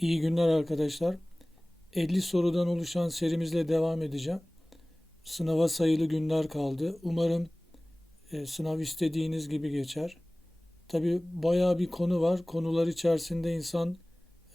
İyi günler arkadaşlar. 50 sorudan oluşan serimizle devam edeceğim. Sınava sayılı günler kaldı. Umarım e, sınav istediğiniz gibi geçer. Tabii bayağı bir konu var. Konular içerisinde insan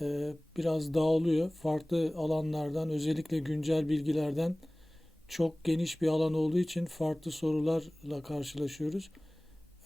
e, biraz dağılıyor. Farklı alanlardan, özellikle güncel bilgilerden çok geniş bir alan olduğu için farklı sorularla karşılaşıyoruz.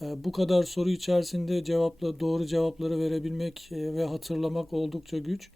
E, bu kadar soru içerisinde cevapla doğru cevapları verebilmek e, ve hatırlamak oldukça güç.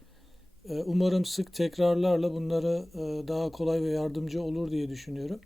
E, umarım sık tekrarlarla bunlara e, daha kolay ve yardımcı olur diye düşünüyorum.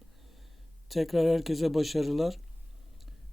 Tekrar herkese başarılar.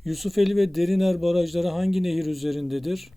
Yusufeli ve Deriner barajları hangi nehir üzerindedir?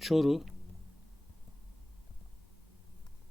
Çoru.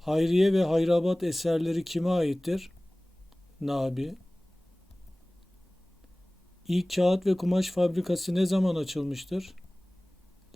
Hayriye ve Hayrabat eserleri kime aittir? Nabi. İlk kağıt ve kumaş fabrikası ne zaman açılmıştır?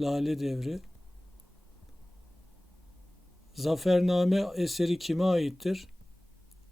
Lale Devri. Zafername eseri kime aittir?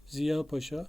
Ziya Paşa.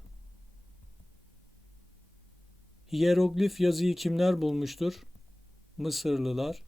Hieroglif yazıyı kimler bulmuştur? Mısırlılar.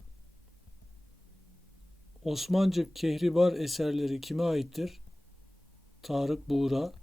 Osmancık Kehribar eserleri kime aittir? Tarık Buğra.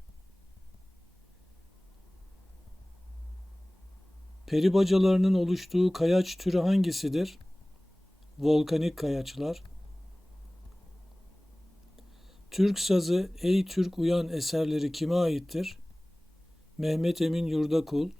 Peribacalarının oluştuğu kayaç türü hangisidir? Volkanik kayaçlar. Türk sazı Ey Türk Uyan eserleri kime aittir? Mehmet Emin Yurdakul.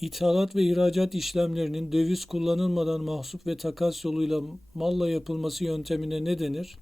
İthalat ve ihracat işlemlerinin döviz kullanılmadan mahsup ve takas yoluyla malla yapılması yöntemine ne denir?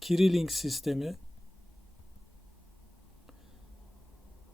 Kirilling sistemi.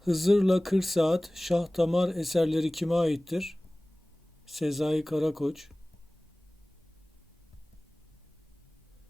Hızır'la 40 Saat, Şah Damar eserleri kime aittir? Sezai Karakoç.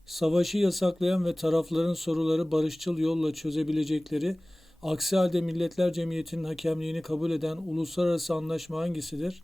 Savaşı yasaklayan ve tarafların soruları barışçıl yolla çözebilecekleri, aksi halde Milletler Cemiyeti'nin hakemliğini kabul eden uluslararası anlaşma hangisidir?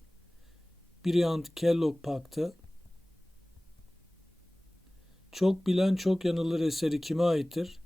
Briand-Kellogg Paktı. Çok bilen çok yanılır eseri kime aittir?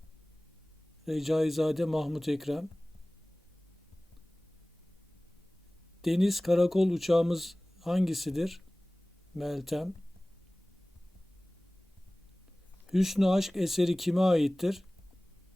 Recaizade Mahmut Ekrem. Deniz karakol uçağımız hangisidir? Meltem. Hüsnü Aşk eseri kime aittir?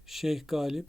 Şeyh Galip.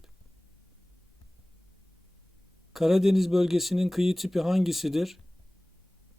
Karadeniz bölgesinin kıyı tipi hangisidir?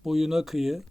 Boyuna kıyı.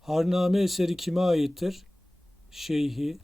Harname eseri kime aittir? Şeyhi.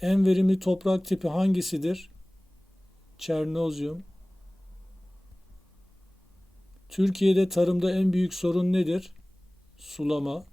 En verimli toprak tipi hangisidir? Çernozyum. Türkiye'de tarımda en büyük sorun nedir? Sulama.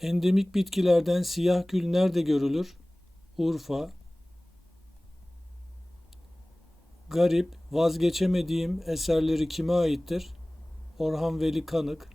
Endemik bitkilerden siyah gül nerede görülür? Urfa. Garip, vazgeçemediğim eserleri kime aittir? Orhan Veli Kanık.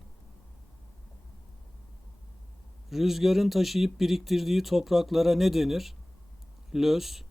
Rüzgarın taşıyıp biriktirdiği topraklara ne denir? Löz.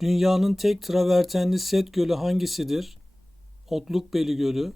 Dünyanın tek travertenli set gölü hangisidir? Otlukbeli Gölü.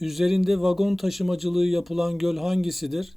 Üzerinde vagon taşımacılığı yapılan göl hangisidir?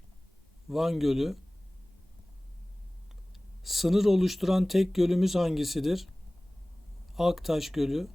Van Gölü. Sınır oluşturan tek gölümüz hangisidir? Aktaş Gölü.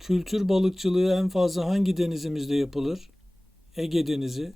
Kültür balıkçılığı en fazla hangi denizimizde yapılır? Ege Denizi.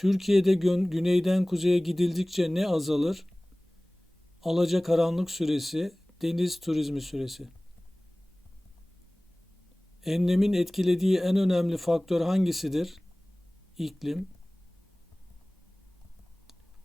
Türkiye'de güneyden kuzeye gidildikçe ne azalır? Alacakaranlık süresi, deniz turizmi süresi. Enlemin etkilediği en önemli faktör hangisidir? İklim.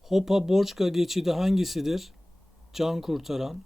Hopa Borçka geçidi hangisidir? Can kurtaran.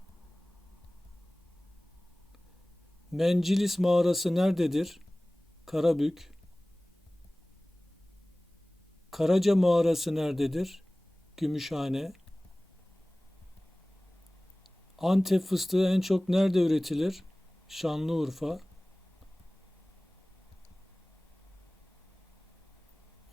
Mencilis mağarası nerededir? Karabük. Karaca mağarası nerededir? Gümüşhane. Antep fıstığı en çok nerede üretilir? Şanlıurfa.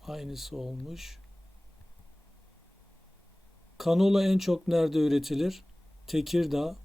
Aynısı olmuş. Kanola en çok nerede üretilir? Tekirdağ.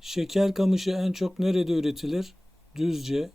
Şeker kamışı en çok nerede üretilir? Düzce.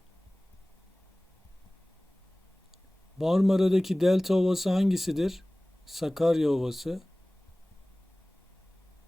Marmara'daki delta ovası hangisidir? Sakarya Ovası.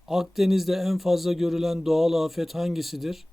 Akdeniz'de en fazla görülen doğal afet hangisidir?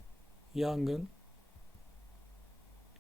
Yangın.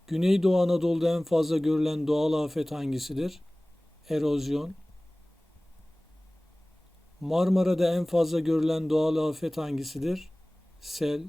Güneydoğu Anadolu'da en fazla görülen doğal afet hangisidir? Erozyon. Marmara'da en fazla görülen doğal afet hangisidir? Sel.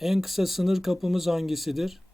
En kısa sınır kapımız hangisidir?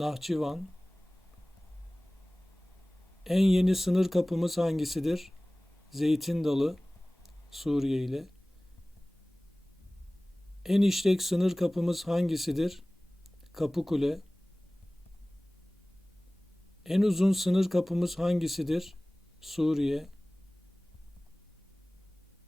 Nahçıvan. En yeni sınır kapımız hangisidir? Zeytin Dalı, Suriye ile. En işlek sınır kapımız hangisidir? Kapıkule. En uzun sınır kapımız hangisidir? Suriye.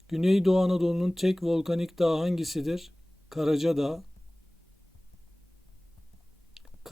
Güneydoğu Anadolu'nun tek volkanik dağı hangisidir? Karacadağ.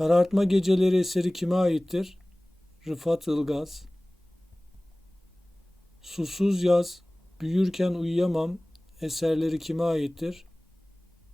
Karartma Geceleri eseri kime aittir? Rıfat Ilgaz. Susuz Yaz, Büyürken Uyuyamam eserleri kime aittir?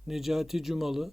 Necati Cumalı.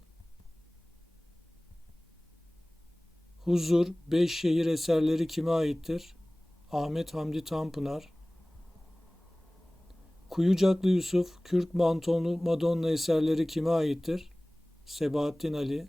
Huzur, Beş Şehir eserleri kime aittir? Ahmet Hamdi Tanpınar. Kuyucaklı Yusuf, Kürk Mantonlu Madonna eserleri kime aittir? Sebahattin Ali.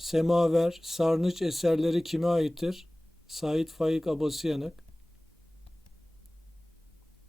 Semaver, Sarnıç eserleri kime aittir? Sait Faik Abasıyanık.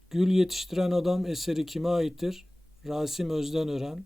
Gül Yetiştiren Adam eseri kime aittir? Rasim Özdenören.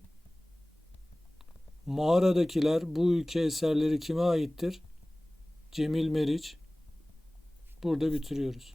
Mağaradakiler bu ülke eserleri kime aittir? Cemil Meriç. Burada bitiriyoruz.